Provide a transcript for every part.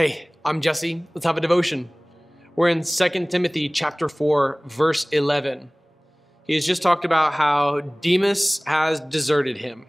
Hey, I'm Jesse. Let's have a devotion. We're in 2 Timothy chapter 4, verse 11. He has just talked about how Demas has deserted him.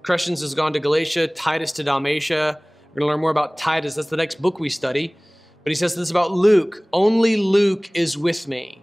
Crescens has gone to Galatia, Titus to Dalmatia. We're going to learn more about Titus. That's the next book we study. But he says this about Luke Only Luke is with me.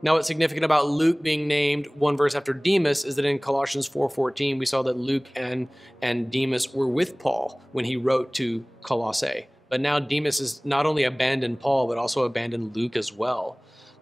Now, what's significant about Luke being named one verse after Demas is that in Colossians 4:14 we saw that Luke and, and Demas were with Paul when he wrote to Colossae. But now Demas has not only abandoned Paul, but also abandoned Luke as well.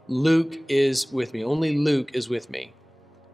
Luke is with me. Only Luke is with me.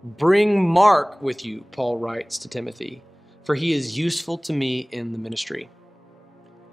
Bring Mark with you, Paul writes to Timothy, for he is useful to me in the ministry.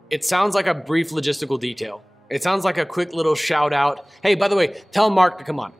It sounds like a brief logistical detail. It sounds like a quick little shout out. Hey, by the way, tell Mark to come on.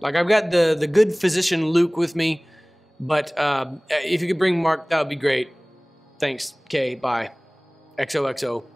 Like I've got the the good physician Luke with me, but uh, if you could bring Mark, that would be great. Thanks. Okay. Bye. XOXO.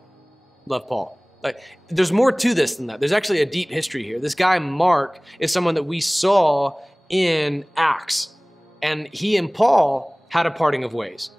Love Paul. Like, there's more to this than that. There's actually a deep history here. This guy Mark is someone that we saw in Acts, and he and Paul had a parting of ways.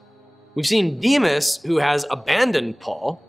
We've seen Demas, who has abandoned Paul,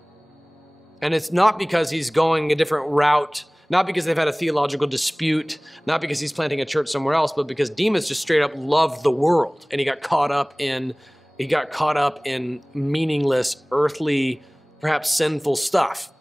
and it's not because he's going a different route, not because they've had a theological dispute, not because he's planting a church somewhere else, but because Demas just straight up loved the world and he got caught up in he got caught up in meaningless, earthly, perhaps sinful stuff.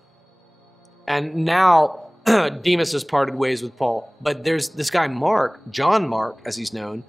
And now Demas has parted ways with Paul. But there's this guy, Mark, John Mark, as he's known,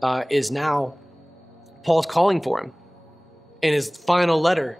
uh, is now Paul's calling for him. In his final letter,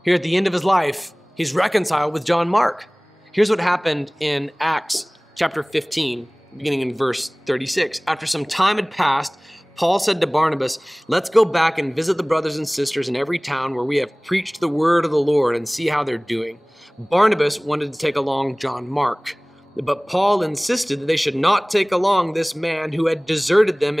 here at the end of his life, he's reconciled with John Mark. Here's what happened in Acts chapter 15, beginning in verse 36. After some time had passed, Paul said to Barnabas, Let's go back and visit the brothers and sisters in every town where we have preached the word of the Lord and see how they're doing. Barnabas wanted to take along John Mark, but Paul insisted that they should not take along this man who had deserted them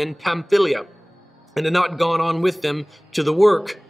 in Pamphylia and had not gone on with them to the work.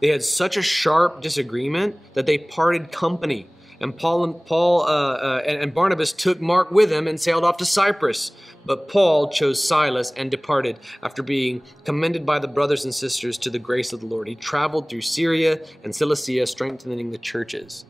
They had such a sharp disagreement that they parted company. And Paul and Paul uh, uh, and, and Barnabas took Mark with them and sailed off to Cyprus. But Paul chose Silas and departed after being commended by the brothers and sisters to the grace of the Lord. He traveled through Syria and Cilicia, strengthening the churches.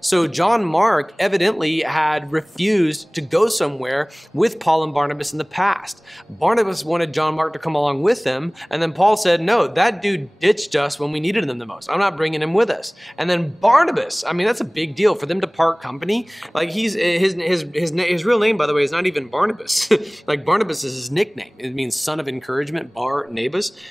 So John Mark evidently had refused to go somewhere with Paul and Barnabas in the past. Barnabas wanted John Mark to come along with them, and then Paul said, "No, that dude ditched us when we needed him the most. I'm not bringing him with us." And then Barnabas, I mean, that's a big deal for them to part company. Like he's eh, his his his his real name, by the way, is not even Barnabas. like Barnabas is his nickname. It means son of encouragement, Bar Nabas.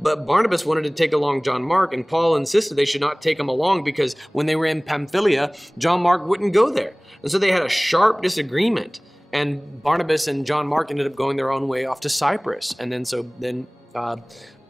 But Barnabas wanted to take along John Mark, and Paul insisted they should not take him along because when they were in Pamphylia, John Mark wouldn't go there. And so they had a sharp disagreement. And Barnabas and John Mark ended up going their own way off to Cyprus. And then so then uh,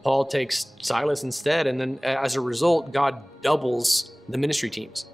Paul takes Silas instead. And then as a result, God doubles the ministry teams.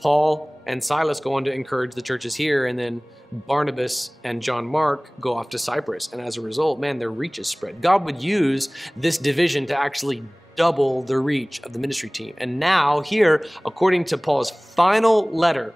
Paul and Silas go on to encourage the churches here. And then Barnabas and John Mark go off to Cyprus. And as a result, man, their reach is spread. God would use this division to actually double the reach of the ministry team. And now, here, according to Paul's final letter,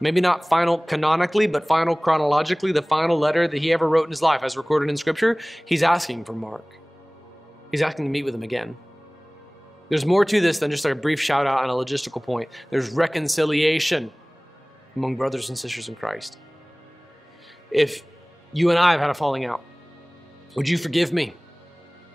maybe not final canonically, but final chronologically, the final letter that he ever wrote in his life, as recorded in Scripture, he's asking for Mark. He's asking to meet with him again. There's more to this than just like a brief shout out on a logistical point. There's reconciliation among brothers and sisters in Christ. If you and I have had a falling out, would you forgive me?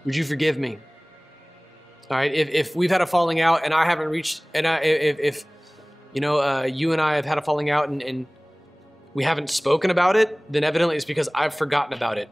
Would you forgive me? All right. If, if we've had a falling out and I haven't reached, and I, if, if you know, uh, you and I have had a falling out and, and we haven't spoken about it, then evidently it's because I've forgotten about it.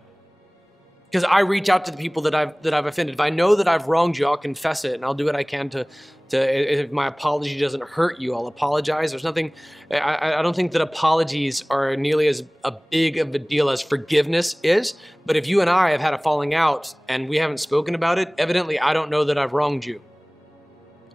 Because I reach out to the people that I've that I've offended. If I know that I've wronged you, I'll confess it and I'll do what I can to to. If my apology doesn't hurt you, I'll apologize. There's nothing. I, I don't think that apologies are nearly as a big of a deal as forgiveness is. But if you and I have had a falling out and we haven't spoken about it, evidently I don't know that I've wronged you.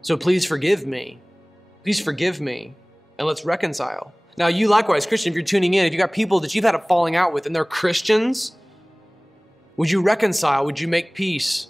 So please forgive me. Please forgive me, and let's reconcile. Now, you likewise, Christian, if you're tuning in, if you got people that you've had a falling out with and they're Christians would you reconcile? Would you make peace?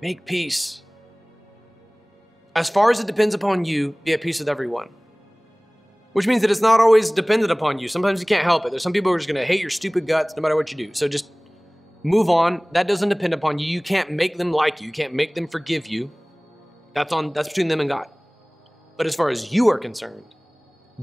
Make peace. As far as it depends upon you, be at peace with everyone. Which means that it's not always dependent upon you. Sometimes you can't help it. There's some people who are just going to hate your stupid guts no matter what you do. So just move on. That doesn't depend upon you. You can't make them like you. You can't make them forgive you. That's on that's between them and God. But as far as you are concerned,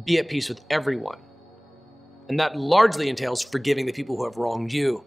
be at peace with everyone. And that largely entails forgiving the people who have wronged you.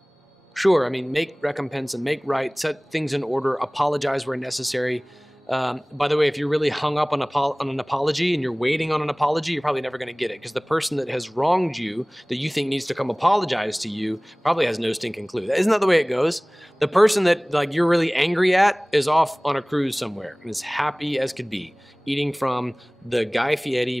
Sure, I mean, make recompense and make right, set things in order, apologize where necessary, um, by the way, if you're really hung up on, on, an apology and you're waiting on an apology, you're probably never going to get it because the person that has wronged you, that you think needs to come apologize to you, probably has no stinking clue. Isn't that the way it goes? The person that like you're really angry at is off on a cruise somewhere and happy as could be, eating from the Guy Fieri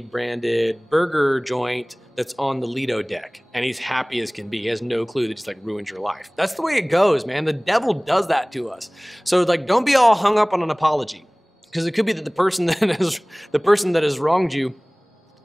branded burger joint that's on the Lido deck, and he's happy as can be. He has no clue that just like ruined your life. That's the way it goes, man. The devil does that to us. So like, don't be all hung up on an apology because it could be that the person that has the person that has wronged you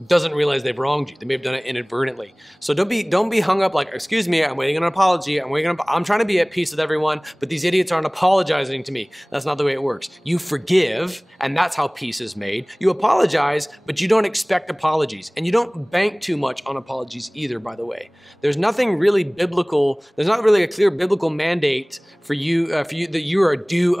doesn't realize they've wronged you. They may have done it inadvertently. So don't be don't be hung up like, excuse me, I'm waiting on an apology. I'm waiting on, I'm trying to be at peace with everyone, but these idiots aren't apologizing to me. That's not the way it works. You forgive, and that's how peace is made. You apologize, but you don't expect apologies. And you don't bank too much on apologies either, by the way. There's nothing really biblical, there's not really a clear biblical mandate for you uh, for you that you are due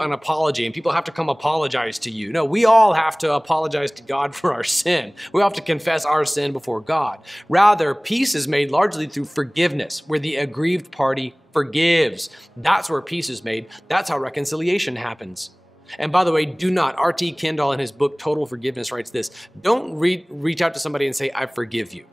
an apology and people have to come apologize to you. No, we all have to apologize to God for our sin. We have to confess confess our sin before God. Rather, peace is made largely through forgiveness, where the aggrieved party forgives. That's where peace is made. That's how reconciliation happens. And by the way, do not, R.T. Kendall in his book Total Forgiveness writes this don't re- reach out to somebody and say, I forgive you,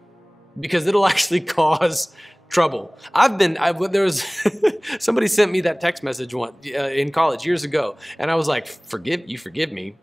because it'll actually cause trouble. I've been, I, there was, somebody sent me that text message one, uh, in college years ago, and I was like, forgive, you forgive me?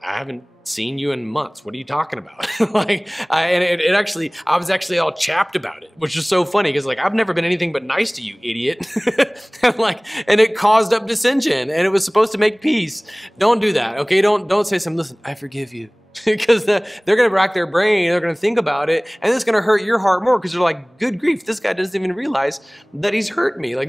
I haven't seen you in months. What are you talking about? like, I, and it, it, actually, I was actually all chapped about it, which is so funny because like I've never been anything but nice to you, idiot. and like, and it caused up dissension, and it was supposed to make peace. Don't do that, okay? Don't don't say something. Listen, I forgive you. because the, they're going to rack their brain, they're going to think about it, and it's going to hurt your heart more because they're like, "Good grief, this guy doesn't even realize that he's hurt me. Like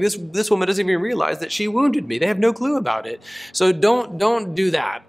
this this woman doesn't even realize that she wounded me. They have no clue about it. So don't don't do that.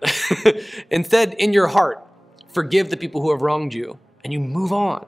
Instead, in your heart, forgive the people who have wronged you, and you move on.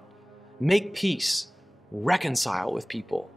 Make peace, reconcile with people.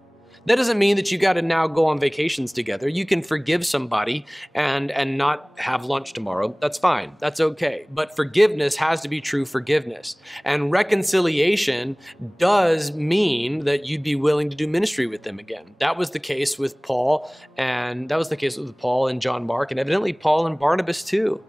That doesn't mean that you got to now go on vacations together. You can forgive somebody and and not have lunch tomorrow. That's fine. That's okay. But forgiveness has to be true forgiveness. And reconciliation does mean that you'd be willing to do ministry with them again. That was the case with Paul and that was the case with Paul and John Mark and evidently Paul and Barnabas too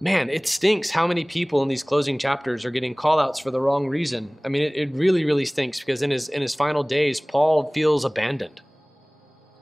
man, it stinks how many people in these closing chapters are getting callouts for the wrong reason. I mean, it, it really, really stinks because in his in his final days, Paul feels abandoned,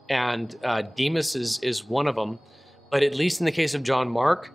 and uh, Demas is is one of them. But at least in the case of John Mark,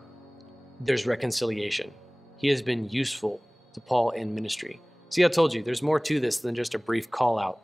there's reconciliation. He has been useful to Paul in ministry. See, I told you, there's more to this than just a brief call out.